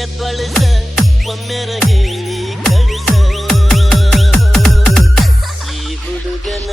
ಹೃದಯ ತೊಳಸ ಒಮ್ಮೆರ ಹೇಳಿ ಕಳಿಸ. ಈ ಹುಡುಗನ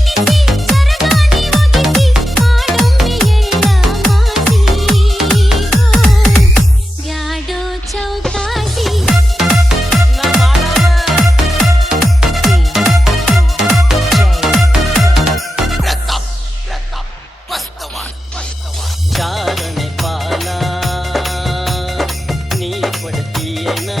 ನ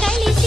playlist.